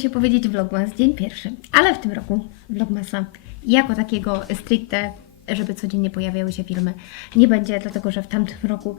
się powiedzieć Vlogmas dzień pierwszy, ale w tym roku Vlogmasa jako takiego stricte, żeby codziennie pojawiały się filmy, nie będzie, dlatego że w tamtym roku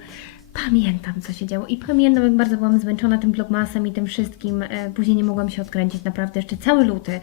pamiętam, co się działo i pamiętam, jak bardzo byłam zmęczona tym Vlogmasem i tym wszystkim. E, Później nie mogłam się odkręcić naprawdę jeszcze cały luty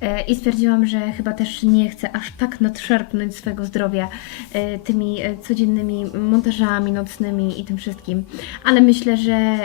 E, i stwierdziłam, że chyba też nie chcę aż tak nadszarpnąć swojego zdrowia e, tymi codziennymi montażami nocnymi i tym wszystkim. Ale myślę, że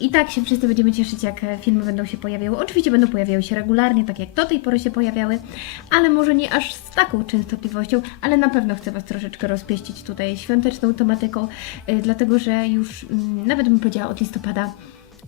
i tak się wszyscy będziemy cieszyć, jak filmy będą się pojawiały. Oczywiście będą pojawiały się regularnie, tak jak do tej pory się pojawiały, ale może nie aż z taką częstotliwością, ale na pewno chcę Was troszeczkę rozpieścić tutaj świąteczną tematyką, e, dlatego że już mm, nawet bym powiedziała od listopada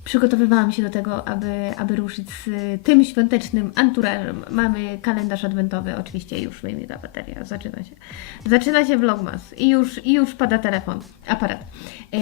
przygotowywałam się do tego, aby, aby ruszyć z y, tym świątecznym anturażem. Mamy kalendarz adwentowy, oczywiście już wyjmie bateria, zaczyna się. Zaczyna się vlogmas i już, i już pada telefon, aparat. Yy,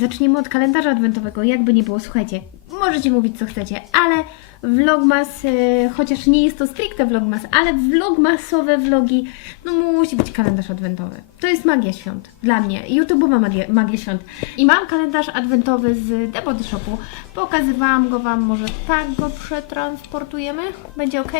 zacznijmy od kalendarza adwentowego, jakby nie było, słuchajcie, możecie mówić co chcecie, ale vlogmas, yy, chociaż nie jest to stricte vlogmas, ale vlogmasowe vlogi, no musi być kalendarz adwentowy. To jest magia świąt, dla mnie, YouTube'owa magia, magia świąt. I mam kalendarz adwentowy z The Body Shopu, pokazywałam go Wam, może tak go przetransportujemy, będzie ok?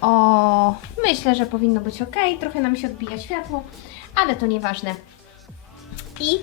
O, myślę, że powinno być ok. Trochę nam się odbija światło, ale to nieważne. I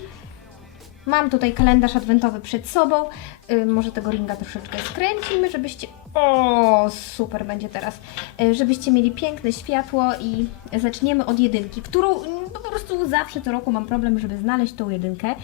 mam tutaj kalendarz adwentowy przed sobą. Y, może tego ringa troszeczkę skręcimy, żebyście. O, super będzie teraz. Y, żebyście mieli piękne światło i zaczniemy od jedynki, którą mm, po prostu zawsze co roku mam problem, żeby znaleźć tą jedynkę.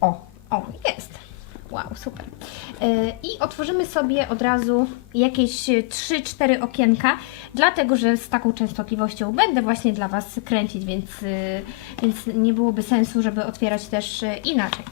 O, o, jest. Wow, super. Yy, I otworzymy sobie od razu jakieś y, 3-4 okienka, dlatego że z taką częstotliwością będę właśnie dla Was kręcić, więc, yy, więc nie byłoby sensu, żeby otwierać też inaczej.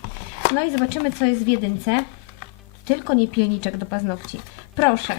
No i zobaczymy, co jest w jedynce. Tylko nie pilniczek do paznokci. Proszę,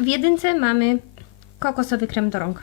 w jedynce mamy kokosowy krem do rąk.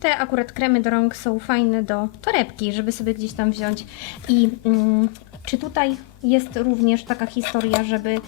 Te akurat kremy do rąk są fajne do torebki, żeby sobie gdzieś tam wziąć. I mm, czy tutaj jest również taka historia, żeby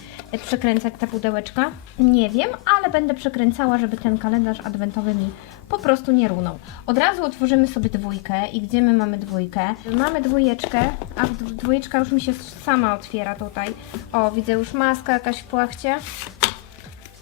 przekręcać te pudełeczka? Nie wiem, ale będę przekręcała, żeby ten kalendarz adwentowy mi po prostu nie runął. Od razu otworzymy sobie dwójkę i gdzie my mamy dwójkę? Mamy dwójeczkę, a dw- dwójeczka już mi się sama otwiera tutaj. O, widzę już maska jakaś w płachcie.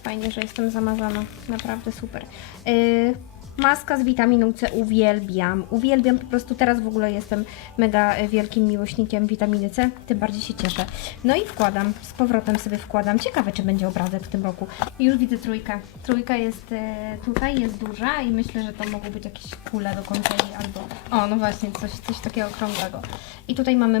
Fajnie, że jestem zamazana. Naprawdę super. Yy, maska z witaminą C uwielbiam. Uwielbiam, po prostu teraz w ogóle jestem mega y, wielkim miłośnikiem witaminy C. Tym bardziej się cieszę. No i wkładam, z powrotem sobie wkładam. Ciekawe, czy będzie obrazek w tym roku. Już widzę trójkę. Trójka jest y, tutaj, jest duża i myślę, że to mogą być jakieś kule do kąpieli albo... O, no właśnie, coś, coś takiego okrągłego. I tutaj mamy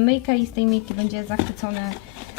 myjkę i z tej myjki będzie zachwycone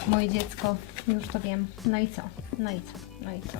moje dziecko. Już to wiem. No i co? No i co? No i co?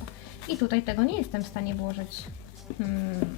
I tutaj tego nie jestem w stanie włożyć. Hmm.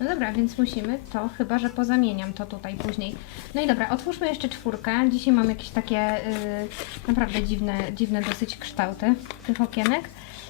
No dobra, więc musimy to, chyba że pozamieniam to tutaj później. No i dobra, otwórzmy jeszcze czwórkę. Dzisiaj mam jakieś takie y, naprawdę dziwne, dziwne dosyć kształty tych okienek.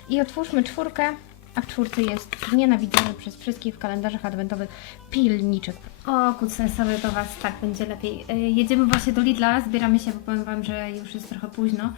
I otwórzmy czwórkę, a w czwórce jest nienawidzony przez wszystkich w kalendarzach adwentowych pilniczek. O, kucnę sobie do Was, tak będzie lepiej. Y, jedziemy właśnie do Lidla, zbieramy się, bo powiem Wam, że już jest trochę późno.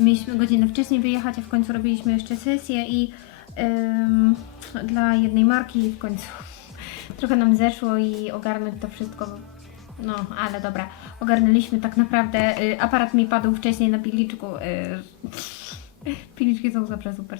Mieliśmy godzinę wcześniej wyjechać, a w końcu robiliśmy jeszcze sesję i ym, dla jednej marki w końcu trochę nam zeszło i ogarnąć to wszystko. No, ale dobra, ogarnęliśmy tak naprawdę. Y, aparat mi padł wcześniej na pilniczku. Y, pilniczki są zawsze super.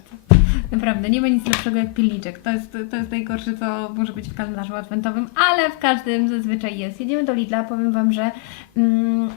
Naprawdę, nie ma nic lepszego jak pilniczek. To jest, to jest najgorsze, co może być w kalendarzu adwentowym, ale w każdym zazwyczaj jest. Jedziemy do Lidla, powiem Wam, że. Mm,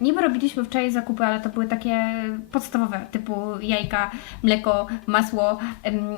Niby robiliśmy wczoraj zakupy, ale to były takie podstawowe, typu jajka, mleko, masło,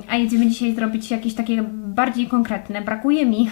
a jedziemy dzisiaj zrobić jakieś takie bardziej konkretne. Brakuje mi.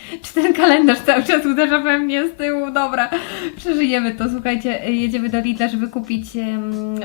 Czy ten kalendarz cały czas uderza we mnie z tyłu? Dobra, przeżyjemy to. Słuchajcie, jedziemy do Lidla, żeby kupić.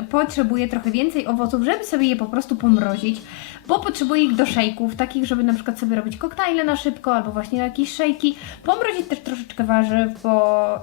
potrzebuję trochę więcej owoców, żeby sobie je po prostu pomrozić, bo potrzebuję ich do szejków, takich, żeby na przykład sobie robić koktajle na szybko, albo właśnie jakieś szejki. Pomrozić też troszeczkę warzyw, bo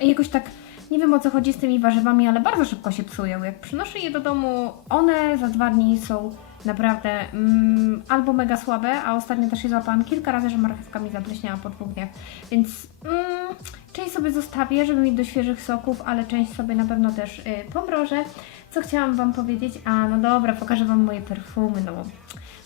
jakoś tak nie wiem o co chodzi z tymi warzywami, ale bardzo szybko się psują. Jak przynoszę je do domu, one za dwa dni są naprawdę mm, albo mega słabe, a ostatnio też je złapałam kilka razy, że marchewka mi zableśniała po dwóch dniach. Więc mm, część sobie zostawię, żeby mieć do świeżych soków, ale część sobie na pewno też y, pomrożę. Co chciałam Wam powiedzieć? A, no dobra, pokażę Wam moje perfumy, no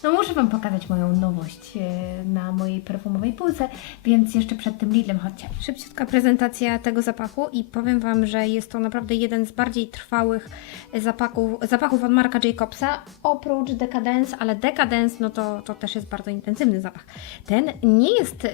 no muszę Wam pokazać moją nowość e, na mojej perfumowej półce, więc jeszcze przed tym Lidlem chodźcie. Szybciutka prezentacja tego zapachu i powiem Wam, że jest to naprawdę jeden z bardziej trwałych zapachów, zapachów od Marka Jacobsa, oprócz Decadence, ale Decadence no to, to też jest bardzo intensywny zapach. Ten nie jest e,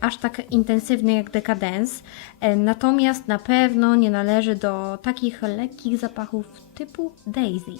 aż tak intensywny jak Decadence, e, natomiast na pewno nie należy do takich lekkich zapachów typu Daisy.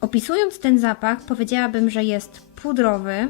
Opisując ten zapach, powiedziałabym, że jest pudrowy,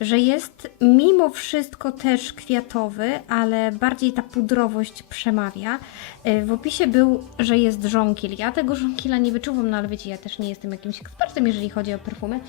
że jest mimo wszystko też kwiatowy, ale bardziej ta pudrowość przemawia. Y, W opisie był, że jest żonkil. Ja tego żonkila nie wyczuwam, no ale wiecie, ja też nie jestem jakimś ekspertem, jeżeli chodzi o perfumy.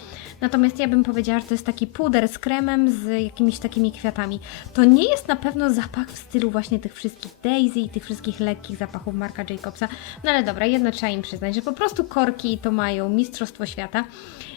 Natomiast ja bym powiedziała, że to jest taki puder z kremem, z jakimiś takimi kwiatami. To nie jest na pewno zapach w stylu właśnie tych wszystkich Daisy i tych wszystkich lekkich zapachów Marka Jacobsa. No ale dobra, jedno trzeba im przyznać, że po prostu korki to mają mistrzostwo świata.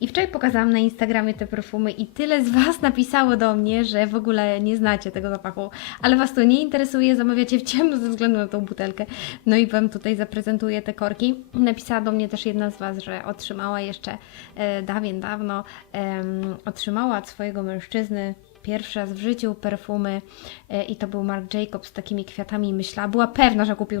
I wczoraj pokazałam na Instagramie te perfumy i tyle z Was napisało do mnie, że w ogóle nie znacie tego zapachu, ale Was to nie interesuje, zamawiacie w ciemno ze względu na tą butelkę. No i Wam tutaj zaprezentuję te korki. Napisała do mnie też jedna z Was, że otrzymała jeszcze e, dawien dawno, em, otrzymała od swojego mężczyzny pierwszy raz w życiu perfumy e, i to był Marc Jacobs z takimi kwiatami i myślała, była pewna, że kupił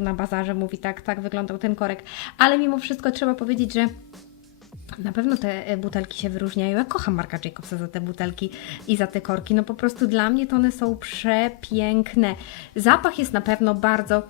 na bazarze, mówi tak, tak wyglądał ten korek, ale mimo wszystko trzeba powiedzieć, że na pewno te e, butelki się wyróżniają. Ja kocham Marka Jacobsa za te butelki i za te korki. No po prostu dla mnie to one są przepiękne. Zapach jest na pewno bardzo,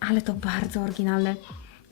ale to bardzo oryginalny.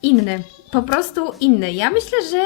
Inny. Po prostu inny. Ja myślę, że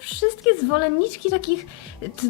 wszystkie zwolenniczki takich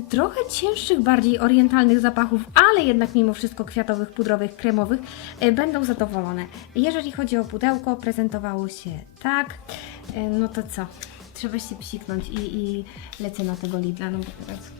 trochę cięższych, bardziej orientalnych zapachów, ale jednak mimo wszystko kwiatowych, pudrowych, kremowych, e, będą zadowolone. Jeżeli chodzi o pudełko, prezentowało się tak. E, No to co? Trzeba się psiknąć i, i lecę na tego Lidla, no bo teraz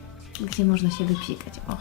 gdzie można się wypsikać? O,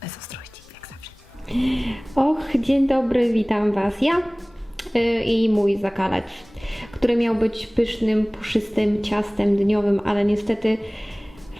bez ostrości, jak zawsze. Och, dzień dobry, witam Was. Ja y, i mój zakalacz, który miał być pysznym, puszystym ciastem dniowym, ale niestety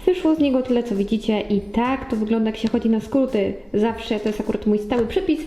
wyszło z niego tyle, co widzicie i tak to wygląda, jak się chodzi na skróty. Zawsze to jest akurat mój stały przepis,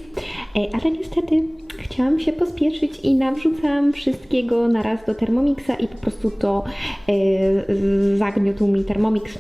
e, ale niestety chciałam się pospieszyć i nawrzucam wszystkiego na raz do Thermomixa i po prostu to zagniótł mi Thermomix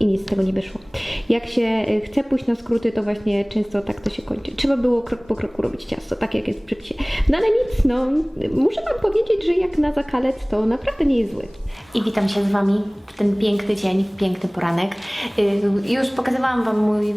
i nic z tego nie wyszło. Jak się e, chce pójść na skróty, to właśnie często tak to się kończy. Trzeba było krok po kroku robić ciasto, tak jak jest w przepisie. No ale nic, no, muszę Wam powiedzieć, że jak na zakalec, to naprawdę nie jest zły. I witam się z Wami w ten piękny dzień, piękny poranek. Yy, Już pokazywałam Wam mój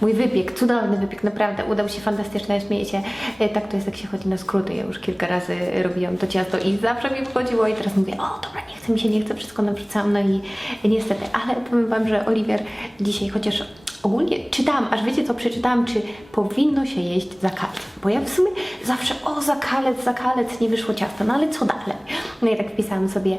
Mój wypiek, cudowny wypiek, naprawdę udał się fantastycznie, śmieję się. E, Tak to jest, jak się chodzi na skróty. Ja już kilka razy robiłam to ciasto i zawsze mi wchodziło i teraz mówię, o dobra, nie chce mi się, nie chcę, wszystko nawrzucam. No i niestety, ale powiem Wam, że Oliwier dzisiaj chociaż ogólnie czytałam, aż wiecie co przeczytałam, czy powinno się jeść zakalec. Bo ja w sumie zawsze, o zakalec, zakalec, nie wyszło ciasto, no ale co dalej? No i tak wpisałam sobie,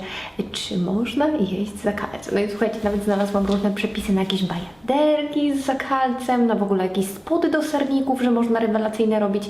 czy można jeść zakalec. No i słuchajcie, nawet znalazłam różne przepisy na jakieś bajaderki z zakalcem, na w ogóle jakieś spody do serników, że można rewelacyjne robić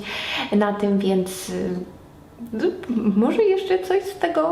na tym, więc... y, Może jeszcze coś z tego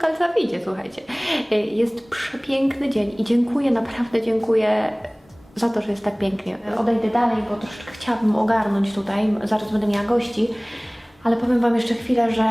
kalca wyjdzie, słuchajcie. Y, Jest przepiękny dzień i dziękuję, naprawdę dziękuję za to, że jest tak pięknie. Odejdę dalej, bo troszeczkę chciałabym ogarnąć tutaj. Zaraz będę miała gości, ale powiem Wam jeszcze chwilę, że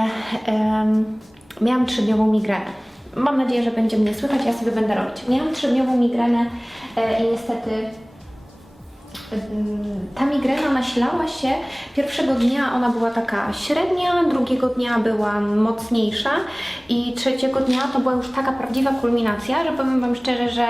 em, miałam trzydniową migrenę. Mam nadzieję, że będzie mnie słychać, ja sobie będę robić. Miałam trzydniową migrenę e, i niestety ta migrena nasilała się. Pierwszego dnia ona była taka średnia, drugiego dnia była mocniejsza i trzeciego dnia to była już taka prawdziwa kulminacja, że powiem Wam szczerze, że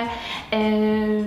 yy,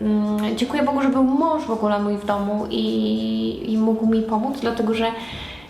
mm, dziękuję Bogu, że był mąż w ogóle mój w domu i, i mógł mi pomóc, dlatego że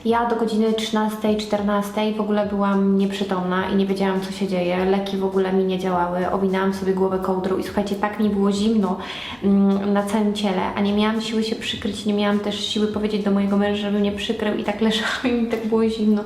ja do godziny 13-14 w ogóle byłam nieprzytomna i nie wiedziałam, co się dzieje. Leki w ogóle mi nie działały. Owinęłam sobie głowę kołdrą i słuchajcie, tak mi było zimno mm, na całym ciele, a nie miałam siły się przykryć, nie miałam też siły powiedzieć do mojego męża, żeby mnie przykrył i tak leżałam i mi tak było zimno.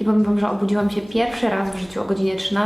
I powiem Wam, że obudziłam się pierwszy raz w życiu o godzinie 13-14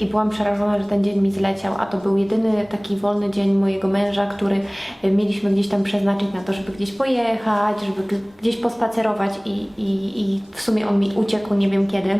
i byłam przerażona, że ten dzień mi zleciał, a to był jedyny taki wolny dzień mojego męża, który y, mieliśmy gdzieś tam przeznaczyć na to, żeby gdzieś pojechać, żeby gdzieś pospacerować i, i, i w sumie on mi uciekł, nie wiem kiedy.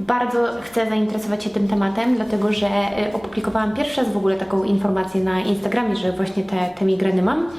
Bardzo chcę zainteresować się tym tematem, dlatego że y, opublikowałam pierwszy raz w ogóle taką informację na Instagramie, że właśnie te, te migreny mam.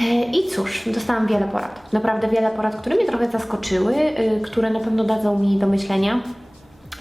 E, I cóż, dostałam wiele porad. Naprawdę wiele porad, które mnie trochę zaskoczyły, y, które na pewno dadzą mi do myślenia.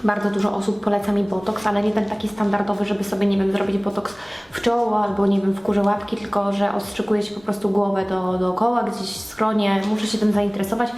Bardzo dużo osób poleca mi botoks, ale nie ten taki standardowy, żeby sobie, nie wiem, zrobić botoks w czoło albo, nie wiem, w kurze łapki, tylko że ostrzykuje się po prostu głowę do, dookoła, gdzieś w skronie. Muszę się tym zainteresować.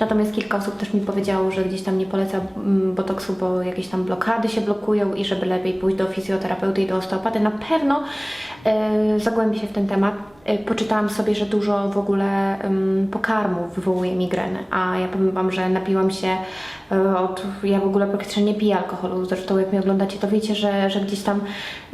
Natomiast kilka osób też mi powiedziało, że gdzieś tam nie poleca mm, botoksu, bo jakieś tam blokady się blokują i żeby lepiej pójść do fizjoterapeuty i do osteopaty. Na pewno e, zagłębię się w ten temat. E, Poczytałam sobie, że dużo w ogóle em, pokarmów wywołuje migreny, a ja powiem Wam, że napiłam się e, od... Ja w ogóle praktycznie nie piję alkoholu, zresztą jak mnie oglądacie, to wiecie, że, że gdzieś tam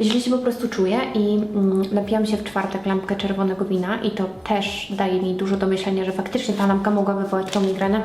źle się po prostu czuję i mm, się w czwartek lampkę czerwonego wina i to też daje mi dużo do myślenia, że faktycznie ta lampka mogła wywołać tą migrenę.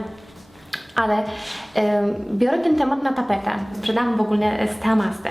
Ale biorę ten temat na tapetę. Sprzedałam w ogóle Stamastę,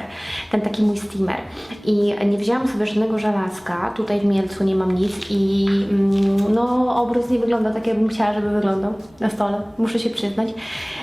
ten taki mój steamer. I nie wzięłam sobie żadnego żelazka. Tutaj w Mielcu nie mam nic i mm, no obraz nie wygląda tak, jakbym chciała, żeby wyglądał na stole. Muszę się przyznać.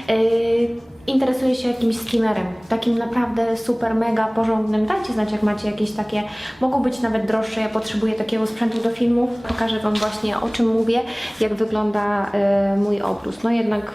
Yy, interesuję się jakimś steamerem, takim naprawdę super, mega porządnym. Dajcie znać, jak macie jakieś takie, mogą być nawet droższe. Ja potrzebuję takiego sprzętu do filmów. Pokażę Wam właśnie o czym mówię, jak wygląda yy, mój obrus. No jednak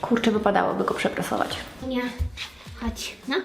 Kurczę, wypadałoby go przeprasować. Nie, chodź, no.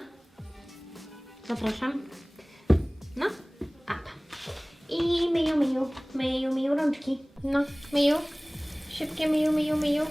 Zapraszam. No, up. I myju, myju, myju, myju rączki. No, myju. Szybkie myju, myju, myju.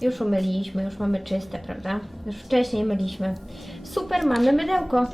Już umyliśmy, już mamy czyste, prawda? Już wcześniej myliśmy. Super, mamy mydełko.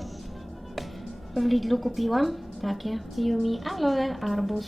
W Lidlu kupiłam takie. Yumi Aloe Arbuz.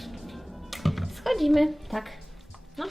Schodzimy, tak. No,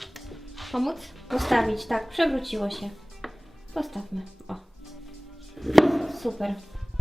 pomóc? Postawić, tak, przewróciło się. Postawmy, o. Super.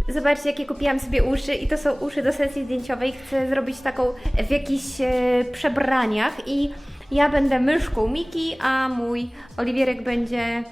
Zobaczcie, jakie kupiłam sobie uszy i to są uszy do sesji zdjęciowej. Chcę zrobić taką w jakichś e, przebraniach i ja będę myszką Miki, a mój Oliwierek będzie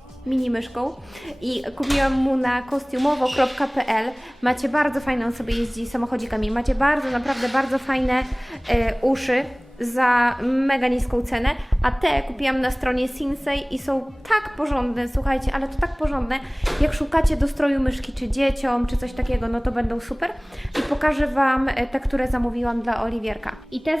mini myszką i kupiłam mu na kostiumowo.pl. Macie bardzo fajne, on sobie jeździ samochodzikami. Macie bardzo, naprawdę bardzo fajne e, uszy za mega niską cenę, a te kupiłam na stronie Sinsei i są tak porządne, słuchajcie, ale to tak porządne, jak szukacie do stroju myszki czy dzieciom, czy coś takiego, no to będą super. I pokażę Wam e, te, które zamówiłam dla Oliwierka. I te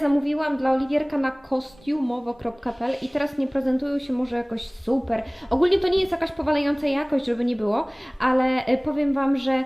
zamówiłam dla Oliwierka na kostiumowo.pl i teraz nie prezentują się może jakoś super. Ogólnie to nie jest jakaś powalająca jakość, żeby nie było, ale e, powiem Wam, że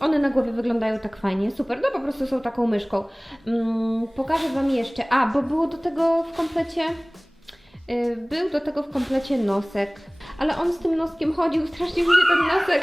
one na głowie wyglądają tak fajnie, super, no po prostu są taką myszką. Mm, pokażę Wam jeszcze, a, bo było do tego w komplecie, był do tego w komplecie nosek, ale on z tym noskiem chodził, strasznie mi się ten nosek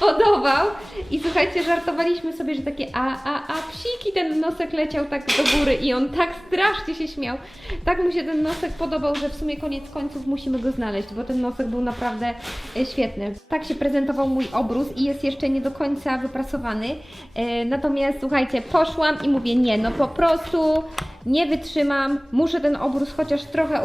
podobał i słuchajcie, żartowaliśmy sobie, że takie a, a, a psiki, ten nosek leciał tak do góry i on tak strasznie się śmiał. Tak mu się ten nosek podobał, że w sumie koniec końców musimy go znaleźć, bo ten nosek był naprawdę e, świetny. Tak się prezentował mój obrus i jest jeszcze nie do końca wyprasowany. E, Natomiast słuchajcie, poszłam i mówię nie, no po prostu nie wytrzymam, muszę ten obrus chociaż trochę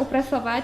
uprasować,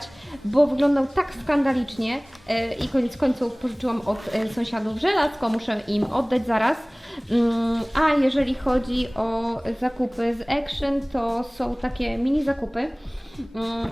bo wyglądał tak skandalicznie e, i koniec końców pożyczyłam od e, sąsiadów żelazko, muszę im oddać zaraz. Mm, A jeżeli chodzi o zakupy z Action, to są takie mini zakupy. Mm,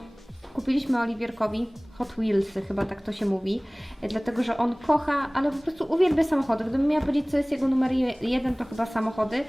Kupiliśmy Oliwierkowi Hot Wheelsy, chyba tak to się mówi, e, dlatego że on kocha, ale po prostu uwielbia samochody. Gdybym miała powiedzieć, co jest jego numer je- jeden, to chyba samochody.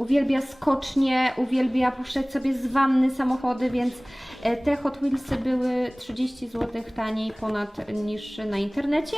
Uwielbia skocznie, uwielbia puszczać sobie z wanny samochody, więc e, te Hot Wheelsy były 30 zł taniej ponad niż na internecie.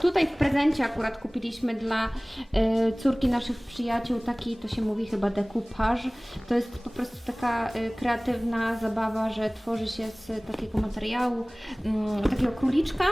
Tutaj w prezencie akurat kupiliśmy dla e, córki naszych przyjaciół taki, to się mówi chyba dekupaż. To jest po prostu taka e, kreatywna zabawa, że tworzy się z takiego materiału, mm, takiego króliczka.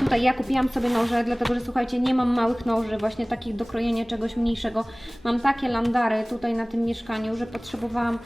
Tutaj ja kupiłam sobie noże, dlatego że słuchajcie, nie mam małych noży, właśnie takich do krojenia czegoś mniejszego. Mam takie landary tutaj na tym mieszkaniu, że potrzebowałam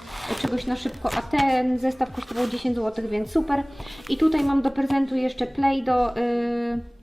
czegoś na szybko, a ten zestaw kosztował 10 zł, więc super. I tutaj mam do prezentu jeszcze Play do... Yy,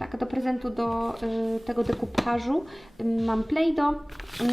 tak, do prezentu do y, tego dekupażu y, mam Play-Doh,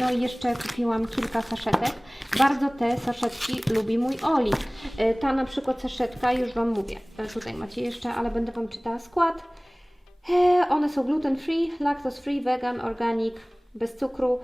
no i jeszcze kupiłam kilka saszetek. Bardzo te saszetki lubi mój Oli. Y, ta na przykład saszetka, już Wam mówię, y, tutaj macie jeszcze, ale będę Wam czytała skład. E, one są gluten free, lactose free, vegan, organic, bez cukru.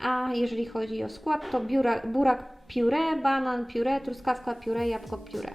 A jeżeli chodzi o skład, to biura, burak pióre, banan pióre, truskawka pióre, jabłko pióre.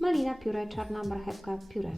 Malina pióre, czarna marchewka pióre.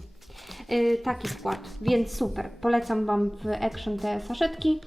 Yy, taki skład, więc super. Polecam Wam w Action te saszetki.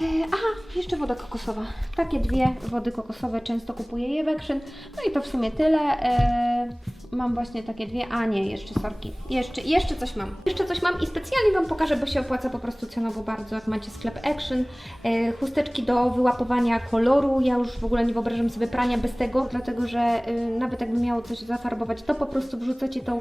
Yy, aha, jeszcze woda kokosowa. Takie dwie wody kokosowe często kupuję je w Action. No i to w sumie tyle. Yy, mam właśnie takie dwie, a nie, jeszcze sorki. Jeszcze, jeszcze coś mam. Jeszcze coś mam i specjalnie Wam pokażę, bo się opłaca po prostu cenowo bardzo, jak macie sklep Action. E, chusteczki do wyłapowania koloru. Ja już w ogóle nie wyobrażam sobie prania bez tego, dlatego że e, nawet jakby miało coś zafarbować, to po prostu wrzucacie tą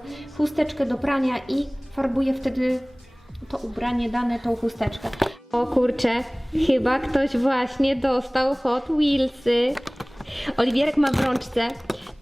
chusteczkę do prania i farbuje wtedy to ubranie dane tą chusteczkę. O kurczę, chyba ktoś właśnie dostał Hot Wheelsy. Oliwierek ma w rączce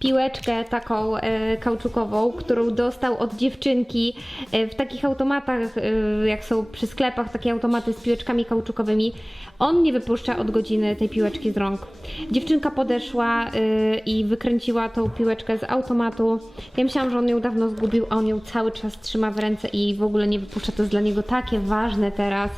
piłeczkę taką e, kauczukową, którą dostał od dziewczynki e, w takich automatach, e, jak są przy sklepach, takie automaty z piłeczkami kauczukowymi. On nie wypuszcza od godziny tej piłeczki z rąk. Dziewczynka podeszła e, i wykręciła tą piłeczkę z automatu. Ja myślałam, że on ją dawno zgubił, a on ją cały czas trzyma w ręce i w ogóle nie wypuszcza. To jest dla niego takie ważne teraz.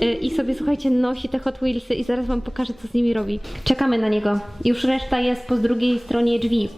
E, I sobie, słuchajcie, nosi te Hot Wheelsy i zaraz Wam pokażę, co z nimi robi. Czekamy na niego. Już reszta jest po drugiej stronie drzwi.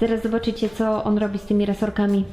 Zaraz zobaczycie, co on robi z tymi resorkami.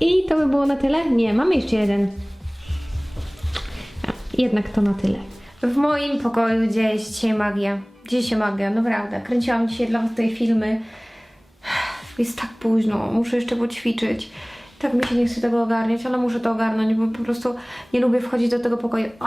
I to by było na tyle? Nie, mamy jeszcze jeden. Jednak to na tyle. W moim pokoju dzieje się dzisiaj magia. Dzieje się magia, naprawdę. Kręciłam dzisiaj dla Was tutaj filmy. Jest tak późno, muszę jeszcze poćwiczyć. Tak mi się nie chce tego ogarniać, ale muszę to ogarnąć, bo po prostu nie lubię wchodzić do tego pokoju. O,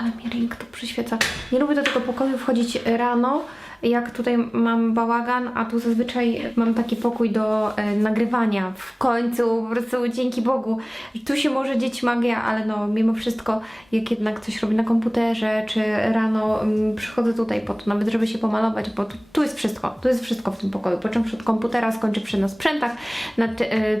ale mi ring tu przyświeca. Nie lubię do tego pokoju wchodzić rano, jak tutaj mam bałagan, a tu zazwyczaj mam taki pokój do e, nagrywania. W końcu, po prostu dzięki Bogu. Tu się może dzieć magia, ale no mimo wszystko, jak jednak coś robię na komputerze, czy rano mm, przychodzę tutaj po to, nawet żeby się pomalować, bo tu, tu jest wszystko, tu jest wszystko w tym pokoju. Począwszy od komputera, skończywszy na sprzętach, nad e,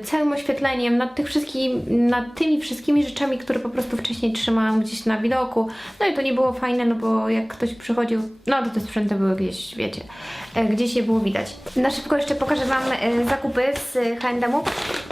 całym oświetleniem, nad tych wszystkim, nad tymi wszystkimi rzeczami, które po prostu wcześniej trzymałam gdzieś na widoku. No i to nie było fajne, no bo jak ktoś przychodził, no to te sprzęty były gdzieś, wiecie, e, gdzieś je było widać. Na szybko jeszcze pokażę Wam e, zakupy z H&M-u.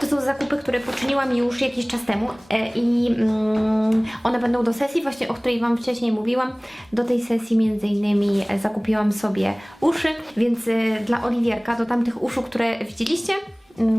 To są zakupy, które poczyniłam już jakiś czas temu e, i mm, one będą do sesji, właśnie o której Wam wcześniej mówiłam. Do tej sesji między innymi zakupiłam sobie uszy, więc dla Oliwierka do tamtych uszu, które widzieliście,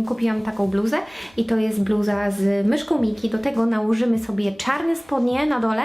kupiłam taką bluzę i to jest bluza z myszką Miki. Do tego nałożymy sobie czarne spodnie na dole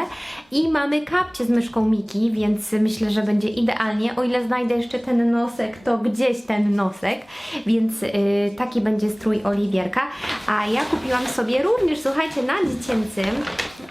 i mamy kapcie z myszką Miki, więc myślę, że będzie idealnie. O ile znajdę jeszcze ten nosek, to gdzieś ten nosek, więc yy, taki będzie strój Oliwierka. A ja kupiłam sobie również, słuchajcie, na dziecięcym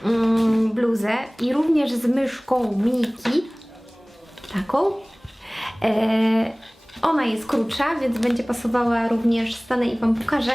mm, bluzę i również z myszką Miki. Taką. E, ona jest krótsza, więc będzie pasowała również, stanę i Wam pokażę,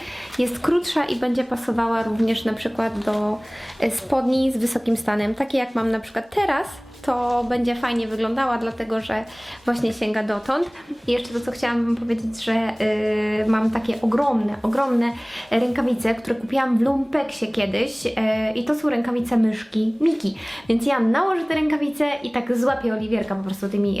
jest krótsza i będzie pasowała również na przykład do e, spodni z wysokim stanem, takie jak mam na przykład teraz, to będzie fajnie wyglądała, dlatego że właśnie sięga dotąd. I jeszcze to, co chciałam Wam powiedzieć, że yy, mam takie ogromne, ogromne rękawice, które kupiłam w Lumpeksie kiedyś yy, i to są rękawice myszki Miki. Więc ja nałożę te rękawice i tak złapię Oliwierka po prostu tymi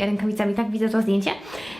rękawicami, tak widzę to zdjęcie.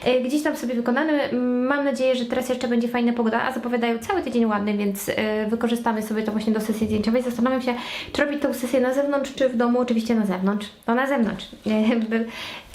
Yy, gdzieś tam sobie wykonane. Mm, Mam nadzieję, że teraz jeszcze będzie fajna pogoda, a zapowiadają cały tydzień ładny, więc yy, wykorzystamy sobie to właśnie do sesji zdjęciowej. Zastanawiam się, czy robić tą sesję na zewnątrz, czy w domu. Oczywiście na zewnątrz. To na zewnątrz. Be-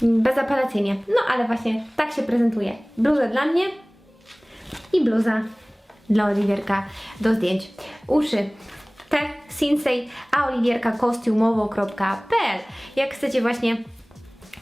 Bezapelacyjnie. No ale właśnie tak się prezentuje. Bluza dla mnie i bluza dla Oliwierka do zdjęć. Uszy te Sinsei, a Oliwierka kostiumowo.pl Jak chcecie właśnie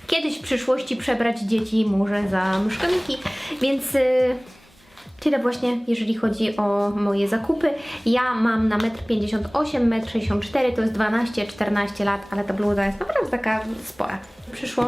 kiedyś w przyszłości przebrać dzieci może za myszkamiki, więc y, tyle właśnie, jeżeli chodzi o moje zakupy. Ja mam na 1,58 m, 1,64 m, to jest 12-14 lat, ale ta bluza jest naprawdę taka spora. Przyszło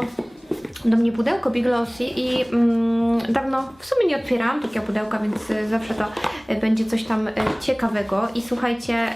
do mnie pudełko Big Lossy i mm, dawno w sumie nie otwierałam takiego pudełka, więc y, zawsze to y, będzie coś tam y, ciekawego. I słuchajcie,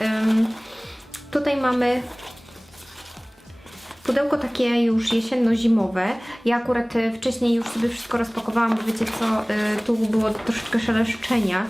tutaj mamy Pudełko takie już jesienno-zimowe. Ja akurat y, wcześniej już sobie wszystko rozpakowałam, bo wiecie co, y, tu było troszeczkę szeleszczenia.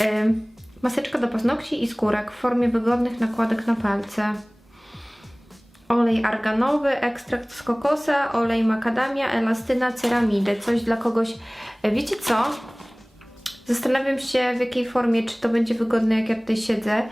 Y, maseczka do paznokci i skórek w formie wygodnych nakładek na palce. Olej arganowy, ekstrakt z kokosa, olej makadamia, elastyna, ceramidy. Coś dla kogoś... Wiecie co? Zastanawiam się w jakiej formie, czy to będzie wygodne jak ja tutaj siedzę,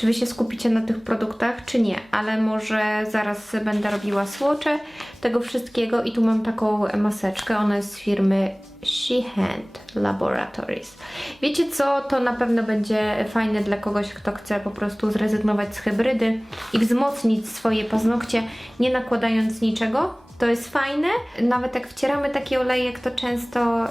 czy Wy się skupicie na tych produktach, czy nie, ale może zaraz będę robiła słocze tego wszystkiego i tu mam taką maseczkę, ona jest z firmy She Hand Laboratories. Wiecie co, to na pewno będzie fajne dla kogoś, kto chce po prostu zrezygnować z hybrydy i wzmocnić swoje paznokcie, nie nakładając niczego, To jest fajne. Nawet jak wcieramy taki olejek, to często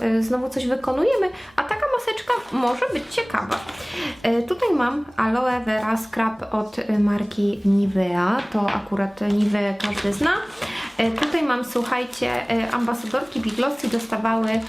y, znowu coś wykonujemy, a taka maseczka może być ciekawa. Y, tutaj mam Aloe Vera Scrub od y, marki Nivea. To akurat Nivea każdy zna. Tutaj mam, słuchajcie, ambasadorki Big Glossy dostawały mm,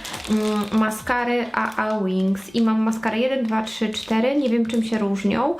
maskary AA Wings i mam maskary 1, 2, 3, 4. Nie wiem czym się różnią,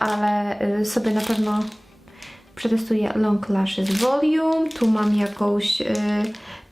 ale sobie na pewno przetestuję Long Lashes Volume. Tu mam jakąś y,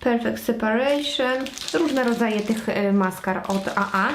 Perfect Separation. Różne rodzaje tych y, maskar od AA.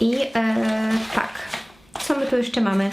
I e, tak, co my tu jeszcze mamy?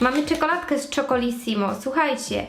Mamy czekoladkę z Chocolissimo. Słuchajcie,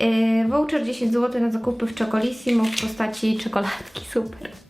e, voucher 10 zł na zakupy w Chocolissimo w postaci czekoladki. Super.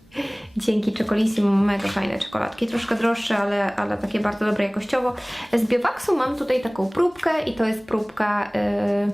Dzięki Chocolissimo, mega fajne czekoladki. Troszkę droższe, ale, ale takie bardzo dobre jakościowo. Z Biowaxu mam tutaj taką próbkę i to jest próbka... E,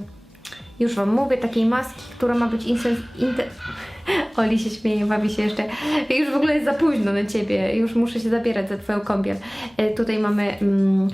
już Wam mówię, takiej maski, która ma być insens... Oli się śmieje, bawi się jeszcze. Już w ogóle jest za późno na Ciebie, już muszę się zabierać za Twoją kąpiel. E, tutaj mamy mm,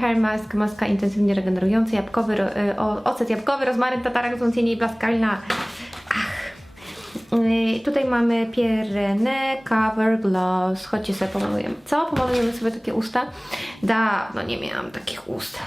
hair, mask, maska intensywnie regenerująca, jabłkowy, ro, e, ocet jabłkowy, rozmaryn, tatarak, wzmocnienie i blask kalina. Ach. E, tutaj mamy Pierre Cover Gloss. Chodźcie sobie pomalujemy. Co? Pomalujemy sobie takie usta. Dawno nie miałam takich ust.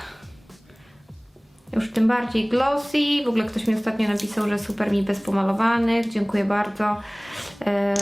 Już tym bardziej glossy. W ogóle ktoś mi ostatnio napisał, że super mi bez pomalowanych. Dziękuję bardzo. E...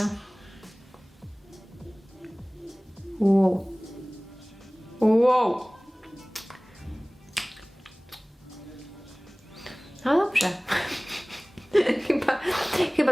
Wow. Wow.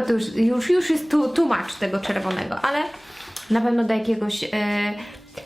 To już, już, już jest tu tłumacz tego czerwonego, ale na pewno do jakiegoś e,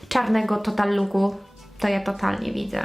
czarnego total looku to ja totalnie widzę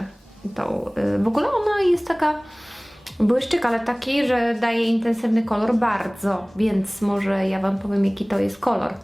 tą, y, w ogóle ona jest taka błyszczyk, ale taki, że daje intensywny kolor bardzo, więc może ja Wam powiem jaki to jest kolor.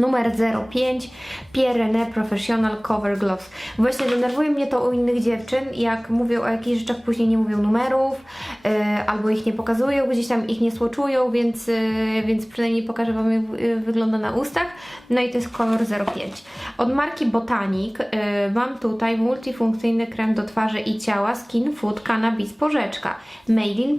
Numer 05 Pierre Professional Cover Gloss. Właśnie denerwuje mnie to u innych dziewczyn, jak mówią o jakichś rzeczach, później nie mówią numerów, yy, albo ich nie pokazują, gdzieś tam ich nie słoczują, więc, yy, więc przynajmniej pokażę Wam jak yy, wygląda na ustach. No i to jest kolor 05. Od marki Botanic yy, mam tutaj multifunkcyjny krem do twarzy i ciała Skin Food Cannabis Porzeczka Made in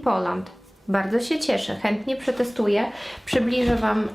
Poland. Bardzo się cieszę, chętnie przetestuję. Przybliżę Wam,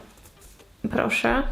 proszę.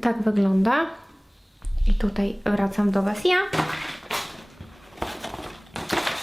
Tak wygląda. I tutaj wracam do Was ja.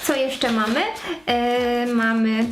Co jeszcze mamy? E, mamy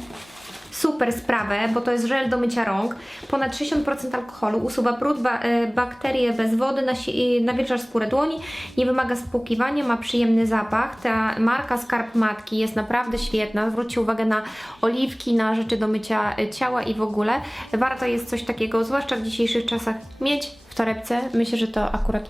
super sprawę, bo to jest żel do mycia rąk. Ponad 60% alkoholu, usuwa brud, ba, e, bakterie bez wody, nasi, nawilża skórę dłoni, nie wymaga spłukiwania, ma przyjemny zapach. Ta marka Skarb Matki jest naprawdę świetna. Zwróćcie uwagę na oliwki, na rzeczy do mycia e, ciała i w ogóle. Warto jest coś takiego, zwłaszcza w dzisiejszych czasach, mieć torebce. Myślę, że to akurat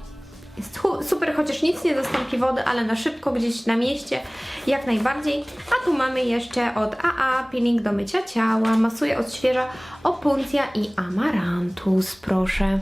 jest super, chociaż nic nie zastąpi wody, ale na szybko gdzieś na mieście jak najbardziej. A tu mamy jeszcze od AA peeling do mycia ciała, masuje, odświeża opuncja i amarantus, proszę.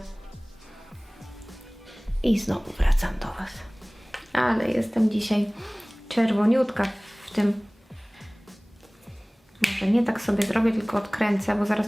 I znowu wracam do Was. Ale jestem dzisiaj czerwoniutka w tym. Może nie tak sobie zrobię, tylko odkręcę, bo zaraz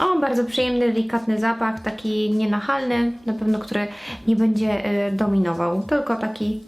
o, bardzo przyjemny, delikatny zapach, taki nienachalny, na pewno, który nie będzie y, dominował, tylko taki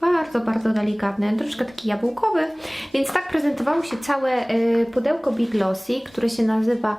bardzo, bardzo delikatny, troszkę taki jabłkowy, więc tak prezentowało się całe y, pudełko Big Glossy, które się nazywa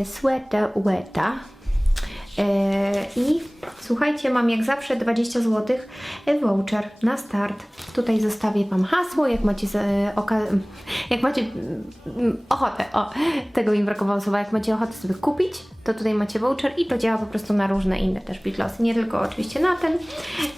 y, Sweater Weta. E, I słuchajcie, mam jak zawsze 20 zł voucher na start. Tutaj zostawię Wam hasło, jak macie, e, jak macie mm, ochotę, o, tego mi brakowało słowa, jak macie ochotę sobie kupić, to tutaj macie voucher i to działa po prostu na różne inne też biglossy, nie tylko oczywiście na ten.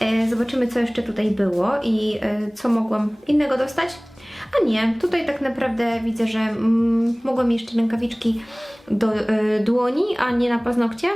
E, Zobaczymy, co jeszcze tutaj było i e, co mogłam innego dostać. A nie, tutaj tak naprawdę widzę, że mm, mogłam jeszcze rękawiczki do e, dłoni, a nie na paznokcie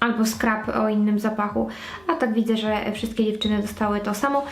albo skrap o innym zapachu. A tak widzę, że wszystkie dziewczyny dostały to samo.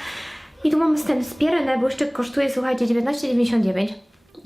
I tu mamy ten spierane błyszczyk, kosztuje słuchajcie 19,99.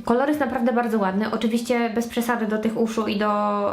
Kolor jest naprawdę bardzo ładny. Oczywiście bez przesady do tych uszu i do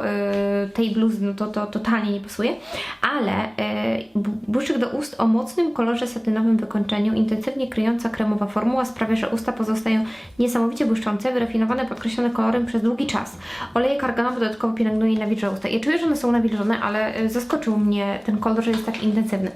y, tej bluzy, no to, to totalnie nie pasuje. Ale y, do ust o mocnym kolorze satynowym wykończeniu, intensywnie kryjąca kremowa formuła sprawia, że usta pozostają niesamowicie błyszczące, wyrafinowane, podkreślone kolorem przez długi czas. Olejek arganowy dodatkowo pielęgnuje i nawilża usta. Ja czuję, że one są nawilżone, ale y, zaskoczył mnie ten kolor, że jest tak intensywny.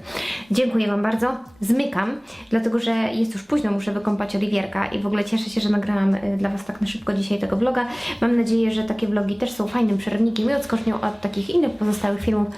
Dziękuję Wam bardzo. Zmykam, dlatego że jest już późno, muszę wykąpać Oliwierka i w ogóle cieszę się, że nagrałam y, dla Was tak na szybko dzisiaj tego vloga. Mam nadzieję, że takie vlogi też są fajnym przerwnikiem i odskocznią od takich innych pozostałych filmów.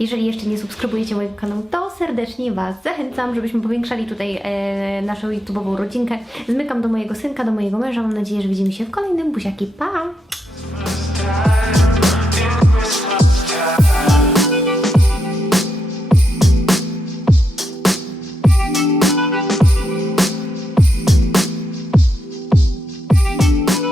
Jeżeli jeszcze nie subskrybujecie mojego kanału, to serdecznie Was zachęcam, żebyśmy powiększali tutaj e, naszą YouTube'ową rodzinkę. Zmykam do mojego synka, do mojego męża. Mam nadzieję, że widzimy się w kolejnym. Buziaki, pa!